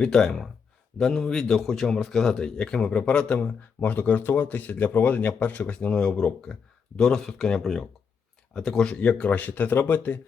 Вітаємо! В даному відео хочу вам розказати, якими препаратами можна користуватися для проведення першої весняної обробки до розпускання бруньок, а також як краще це зробити,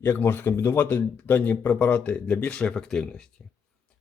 як можна скомбінувати дані препарати для більшої ефективності.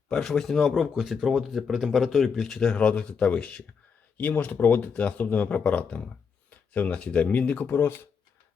Першу весняну обробку слід проводити при температурі плюс 4 градуси та вище. Її можна проводити наступними препаратами. Це у нас йде мідний купорос,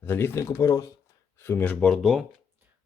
залізний купорос, суміш бордо,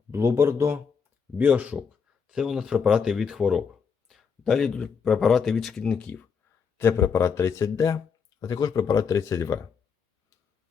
блу бордо, біошок. Це у нас препарати від хвороб. Далі йдуть препарати від шкідників. Це препарат 30D, а також препарат 30В.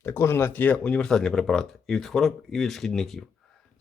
Також у нас є універсальні препарати і від хвороб, і від шкідників.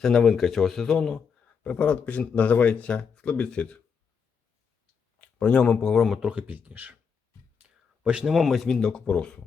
Це новинка цього сезону. Препарат називається склобіцид. Про нього ми поговоримо трохи пізніше. Почнемо ми з мідного купоросу.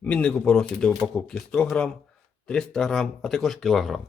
Мідний купорос йде в упаковці 100 грам, 300 грам, а також кілограм.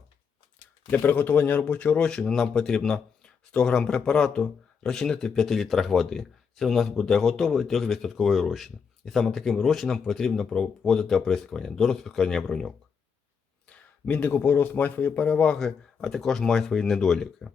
Для приготування робочого розчину нам потрібно 100 грам препарату розчинити в 5 літрах води. Це у нас буде готовий 3% розчин. І саме таким розчином потрібно проводити оприскування до розпускання бруньок. Мідний купорос має свої переваги, а також має свої недоліки.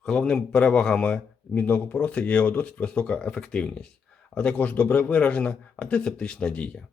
Головними перевагами мідного купороса є його досить висока ефективність, а також добре виражена антисептична дія.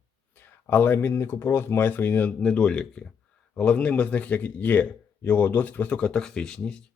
Але мідний купорос має свої недоліки. Головними з них є його досить висока токсичність,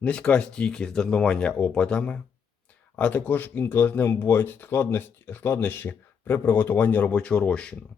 низька стійкість до змивання опадами, а також інколи з ним бувають складнощі при приготуванні робочого розчину.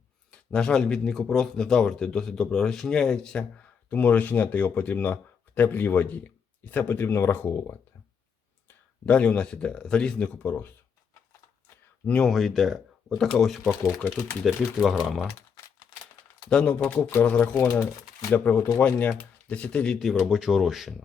На жаль, мідний купорос не завжди досить добре розчиняється, тому розчиняти його потрібно в теплій воді. І це потрібно враховувати. Далі у нас йде залізний купорос. В нього йде отака ось упаковка, тут йде пів кілограма. Дана упаковка розрахована для приготування 10 літрів робочого розчину.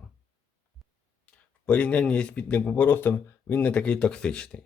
В порівнянні з мідним купоросом він не такий токсичний.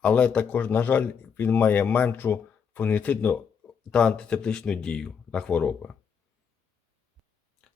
Але також, на жаль, він має меншу фунгіцидну та антисептичну дію на хвороби.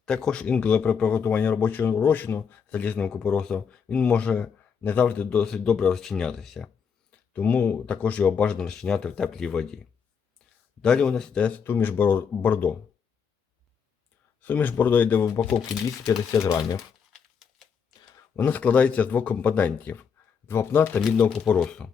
Також інколи при приготуванні робочого розчину залізним купоросом він може не завжди досить добре розчинятися. Тому також його бажано розчиняти в теплій воді. Далі у нас йде суміш бордо. Суміш бордо йде в упаковці 250 грамів. Вона складається з двох компонентів з вапна та мідного купоросу.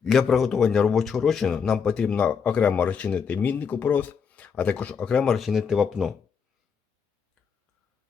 Для приготування робочого розчину нам потрібно окремо розчинити мідний купорос, а також окремо розчинити вапно.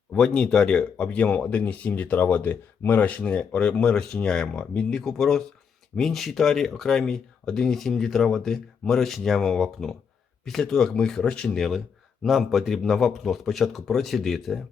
В одній тарі об'ємом 1,7 літра води ми, розчиняємо, мідний купорос, в іншій тарі окремій 1,7 літра води ми розчиняємо вапно. Після того, як ми їх розчинили, нам потрібно вапно спочатку процідити,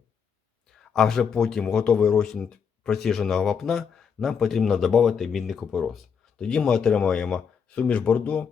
а вже потім готовий розчин проціженого вапна нам потрібно додати мідний купорос. Тоді ми отримаємо суміш бордо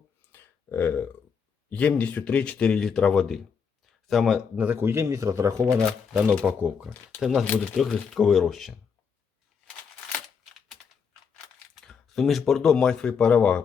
е, ємністю 3-4 літра води. Саме на таку ємність розрахована дана упаковка. Це в нас буде 3% розчин. Суміш бордо має свої переваги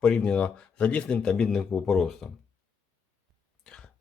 порівняно з залізним та мідним купоросом.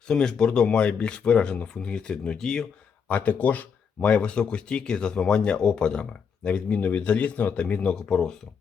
Суміш бордо має більш виражену фунгіцидну дію, а також має високу стійкість до змивання опадами, на відміну від залізного та мідного купоросу.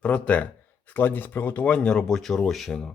Проте, складність приготування робочого розчину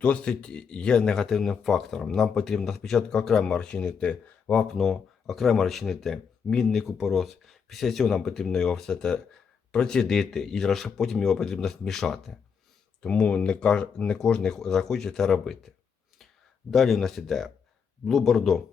досить є негативним фактором. Нам потрібно спочатку окремо розчинити вапно, окремо розчинити мідний купорос. Після цього нам потрібно його все це процідити і лише потім його потрібно змішати. Тому не кожен захоче це робити. Далі у нас іде Blue Bordeaux.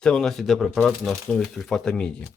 Це у нас іде препарат на основі сульфата міді.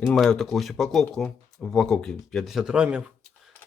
Він має таку ось упаковку. В упаковці 50 грамів.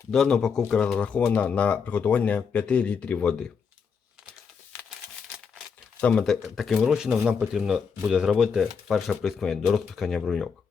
Дана упаковка розрахована на приготування 5 літрів води. Саме таким розчином нам потрібно буде зробити перше прискорення до розпускання бруньок.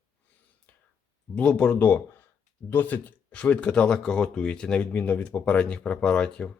Blue Bordeaux досить швидко та легко готується, на відміну від попередніх препаратів.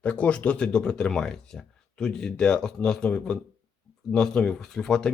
Також досить добре тримається. Тут йде на основі, на основі сульфата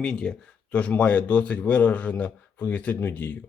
тож має досить виражену фунгіцидну дію.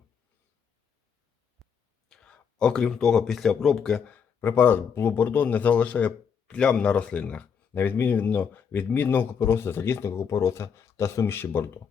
Окрім того, після обробки препарат Bordeaux не залишає плям на рослинах, на відміну від мідного купороса, залізного купороса та суміші бордо.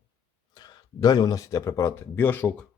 Далі у нас йде препарат Біошок.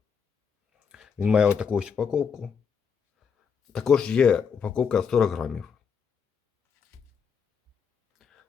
Він має отаку ось упаковку. Також є упаковка 40 грамів.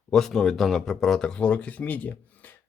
В основі даного препарата хлорокис міді,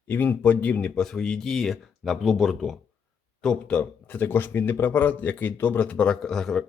і він подібний по своїй дії на Blue. Тобто це також мідний препарат, який добре себе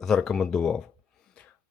зарекомендував.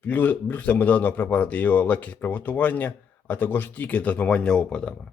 Плюсами даного препарату є його легкість приготування, а також стійкість до змивання опадами.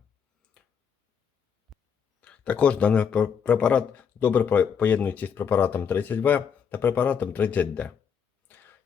Також даний препарат добре поєднується з препаратом 30В та препаратом 30D.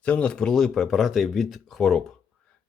Це у нас були препарати від хвороб.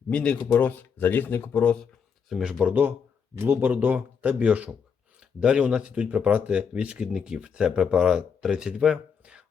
Мідний купороз, залізний купороз, бордо, блу бордо та біошок. Далі у нас йдуть препарати від шкідників. Це препарат 30В,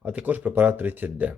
а також препарат 30D.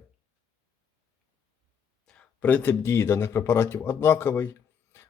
Принцип дії даних препаратів однаковий,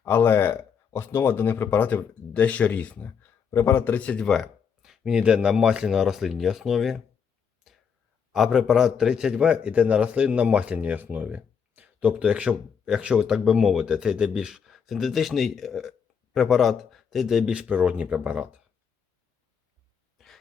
але основа даних препаратів дещо різна. Препарат 30В він йде на масляно-рослинній основі, а препарат 30В йде на рослинно-масляній основі. Тобто, якщо, якщо так би мовити, це йде більш синтетичний е, препарат, це йде більш природній препарат.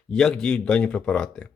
Як діють дані препарати?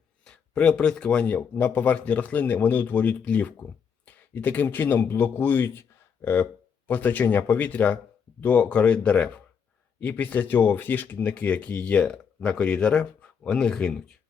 При оприскуванні на поверхні рослини вони утворюють плівку і таким чином блокують е, постачання повітря до кори дерев. І після цього всі шкідники, які є на корі дерев, вони гинуть.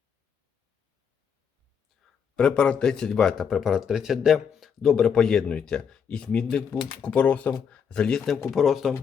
Препарат 30В та препарат 30D добре поєднуються із мідним ку- купоросом, залізним купоросом,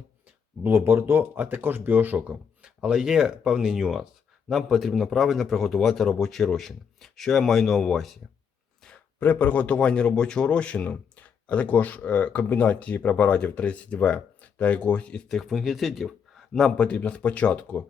блобордо, а також біошоком. Але є певний нюанс. Нам потрібно правильно приготувати робочий розчин. Що я маю на увазі? При приготуванні робочого розчину, а також е, комбінації препаратів 30В та якогось із цих фунгіцидів, нам потрібно спочатку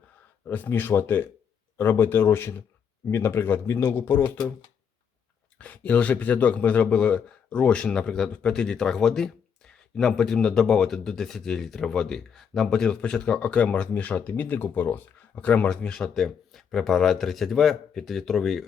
розмішувати, робити розчин, наприклад, мідного купоросу. І лише після того, як ми зробили розчин, наприклад, в 5 літрах води, і нам потрібно додати до 10 літрів води. Нам потрібно спочатку окремо розмішати мідний купорос, окремо розмішати препарат 30В 5-літровій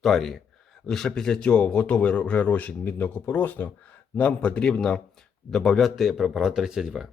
тарі. Лише після цього в готовий вже розчин мідного купоросу нам потрібно додати препарат 30В.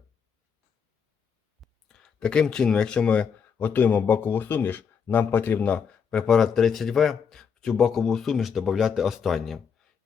Таким чином, якщо ми готуємо бакову суміш, нам потрібно препарат 30В в цю бакову суміш додати останнім.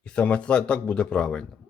І саме так буде правильно.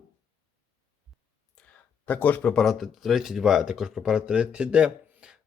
Також препарати 32, а також препарат 30D,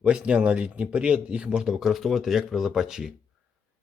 весняно-літній період їх можна використовувати як прилипачі,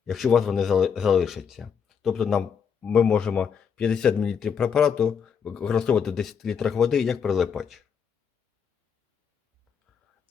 якщо у вас вони залишаться. Тобто нам, ми можемо 50 мл препарату використовувати в 10 літрах води як прилипач.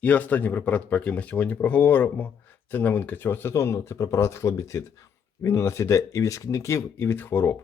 І останній препарат, про який ми сьогодні проговоримо, це новинка цього сезону, це препарат хлобіцид. Він у нас йде і від шкідників, і від хвороб.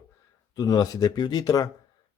Тут у нас йде пів літра.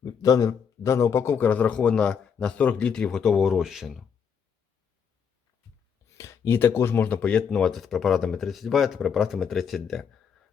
Дана, дана упаковка розрахована на 40 літрів готового розчину. Її також можна поєднувати з препаратами 30В та препаратами 30D.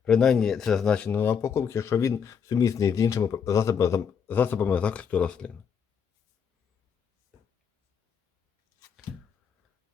Принаймні, це зазначено на упаковці, що він сумісний з іншими засобами, засобами захисту рослин.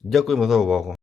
Дякуємо за увагу.